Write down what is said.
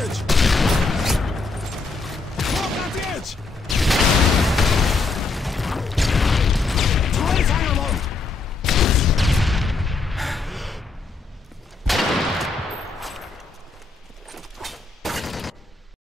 edge! Walk at the edge!